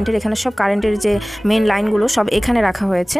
কারেন্টের এখানে সব কারেন্টের যে মেন লাইনগুলো সব এখানে রাখা হয়েছে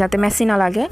যাতে মেসি না লাগে।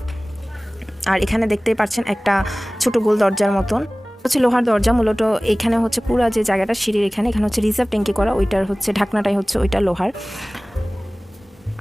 আর এখানে দেখতেই পাচ্ছেন একটা ছোট গোল দরজার মতন। হচ্ছে লোহার দরজা, মূলত এখানে হচ্ছে পুরা যে জায়গাটা, সিঁড়ির এখানে এখানে হচ্ছে রিজার্ভ ট্যাঙ্কি করা, ওইটার হচ্ছে ঢাকনাটাই হচ্ছে ওইটা লোহার।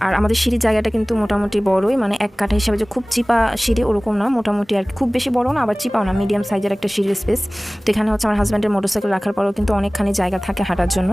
আর আমাদের সিঁড়ির জায়গাটা কিন্তু মোটামুটি বড়ই মানে এক কাঠা হিসাবে যে খুব চিপা সিঁড়ি ওরকম না, মোটামুটি আর খুব বেশি বড় না, আবার চিপাও না মিডিয়াম সাইজের একটা সিঁড়ির স্পেস তো এখানে হচ্ছে আমার হাজব্যান্ডের মোটরসাইকেল রাখার পরেও কিন্তু অনেকখানি জায়গা থাকে হাঁটার জন্য।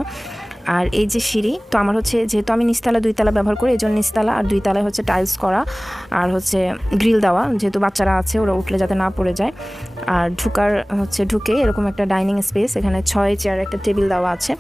আর এই যে সিঁড়ি, তো আমার হচ্ছে যেহেতু আমি নিচতলা দুইতলা ব্যবহার করি, এই জন্য নিচতলা আর দুইতলায় হচ্ছে টাইলস করা আর হচ্ছে গ্রিল দেওয়া। যেহেতু বাচ্চারা আছে, ওরা উঠলে যাতে না পড়ে যায়। আর ঢুকার হচ্ছে ঢুকে এরকম একটা ডাইনিং স্পেস এখানে ছয় চেয়ার একটা টেবিল দেওয়া আছে।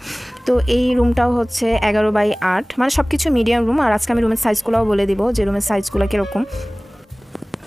তো এই রুমটাও হচ্ছে এগারো বাই আট মানে সব কিছু মিডিয়াম রুম আর আজকে আমি রুমের সাইজগুলোও বলে দিব যে রুমের সাইজগুলো কীরকম।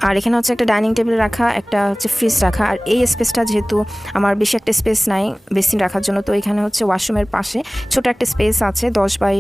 আর এখানে হচ্ছে একটা ডাইনিং টেবিল রাখা, একটা হচ্ছে ফ্রিজ রাখা। আর এই স্পেসটা যেহেতু আমার বেশি একটা স্পেস নাই বেসিন রাখার জন্য, তো এখানে হচ্ছে ওয়াশরুমের পাশে ছোট একটা স্পেস আছে, দশ বাই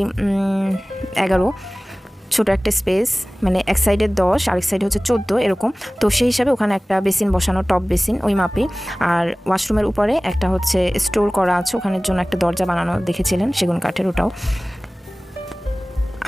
এগারো। ছোট একটা স্পেস মানে এক সাইডে দশ, আরেক সাইডে হচ্ছে চোদ্দ, এরকম। তো সেই হিসাবে ওখানে একটা বেসিন বসানো টপ বেসিন, ওই মাপে। আর ওয়াশরুমের উপরে একটা হচ্ছে স্টোর করা আছে, ওখানের জন্য একটা দরজা বানানো দেখেছিলেন, সেগুন কাঠের ওটাও।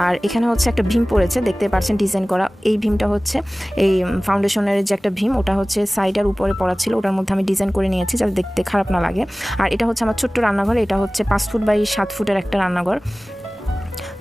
আর এখানে হচ্ছে একটা ভীম পড়েছে, দেখতে পাচ্ছেন ডিজাইন করা। এই ভীমটা হচ্ছে, এই ফাউন্ডেশনের যে একটা ভীম, ওটা হচ্ছে সাইডার উপরে পড়া ছিল, ওটার মধ্যে আমি ডিজাইন করে নিয়েছি যাতে দেখতে খারাপ না লাগে। আর এটা হচ্ছে আমার ছোট্ট রান্নাঘর, এটা হচ্ছে পাঁচ ফুট বাই সাত ফুটের একটা রান্নাঘর।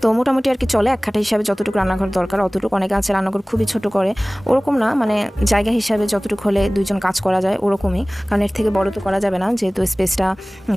তো মোটামুটি আর কি চলে এক হিসাবে যতটুকু রান্নাঘর দরকার, অতটুকু অনেকে আছে রান্নাঘর খুবই ছোট করে। ওরকম না মানে জায়গা হিসাবে যতটুকু হলে দুইজন কাজ করা যায় ওরকমই, কারণ এর থেকে বড় তো করা যাবে না, যেহেতু স্পেসটা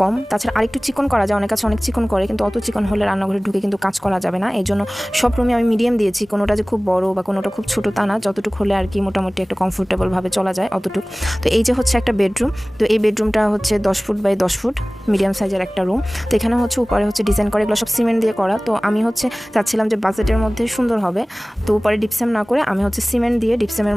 কম। তাছাড়া আরেকটু চিকন করা যায়, অনেক কাছে অনেক চিকন করে, কিন্তু অত চিকন হলে রান্নাঘরে ঢুকে কিন্তু কাজ করা যাবে না। এই জন্য সব রুমে আমি মিডিয়াম দিয়েছি, কোনোটা যে খুব বড় বা কোনোটা খুব ছোটো তা না, যতটুকু হলে আর কি মোটামুটি একটা কমফোর্টেবলভাবে চলা যায় অতটুকু। তো এই যে হচ্ছে একটা বেডরুম তো এই বেডরুমটা হচ্ছে দশ ফুট বাই দশ ফুট মিডিয়াম সাইজের একটা রুম তো এখানে হচ্ছে উপরে হচ্ছে ডিজাইন করা এগুলো সব সিমেন্ট দিয়ে করা। তো আমি হচ্ছে চাচ্ছিলাম যে বাজেটের মধ্যে সুন্দর হবে। তো উপরে ডিপসেম না করে আমি হচ্ছে সিমেন্ট দিয়ে ডিপসেমের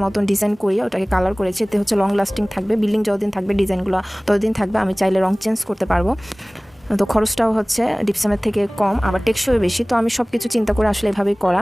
মতন ডিজাইন করিয়ে ওটাকে কালার করেছি। এতে হচ্ছে লং লাস্টিং থাকবে। বিল্ডিং যতদিন থাকবে ডিজাইনগুলো ততদিন থাকবে, আমি চাইলে রং চেঞ্জ করতে পারব। তো খরচটাও হচ্ছে ডিপসেমের থেকে কম, আবার টেকসই বেশি। তো আমি সব কিছু চিন্তা করে আসলে এভাবেই করা,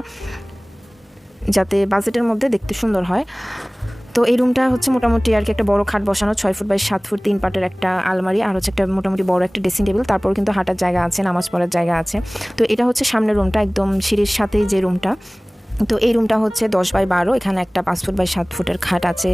যাতে বাজেটের মধ্যে দেখতে সুন্দর হয়। তো এই রুমটা হচ্ছে মোটামুটি আর কি একটা বড় খাট বসানো, ছয় ফুট বাই সাত ফুট তিন পাটের একটা আলমারি, আর হচ্ছে একটা মোটামুটি বড় একটা ড্রেসিং টেবিল তারপর কিন্তু হাঁটার জায়গা আছে, নামাজ পড়ার জায়গা আছে। তো এটা হচ্ছে সামনের রুমটা একদম সিঁড়ির সাথেই যে রুমটা তো এই রুমটা হচ্ছে দশ বাই বারো, এখানে একটা পাঁচ ফুট বাই সাত ফুটের খাট আছে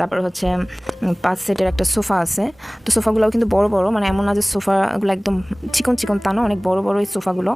তারপর হচ্ছে পাঁচ সেটের একটা সোফা আছে। তো সোফাগুলোও কিন্তু বড় বড় মানে এমন না যে সোফাগুলো একদম চিকন চিকন তা অনেক বড় বড় এই সোফাগুলো।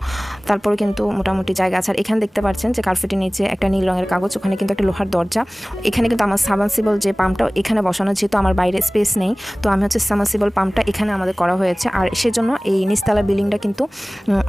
তারপরে কিন্তু মোটামুটি জায়গা আছে। আর এখানে দেখতে পাচ্ছেন যে কার্পেটের নিচে একটা নীল রঙের কাগজ, ওখানে কিন্তু একটা লোহার দরজা। এখানে কিন্তু আমার সাবানসিবল যে পাম্পটা এখানে বসানো, যেহেতু আমার বাইরে স্পেস নেই, তো আমি হচ্ছে সাবানসিবল পাম্পটা এখানে আমাদের করা হয়েছে। আর সেজন্য এই নিচতলা বিল্ডিংটা কিন্তু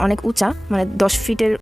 অনেক উঁচা মানে দশ ফিটের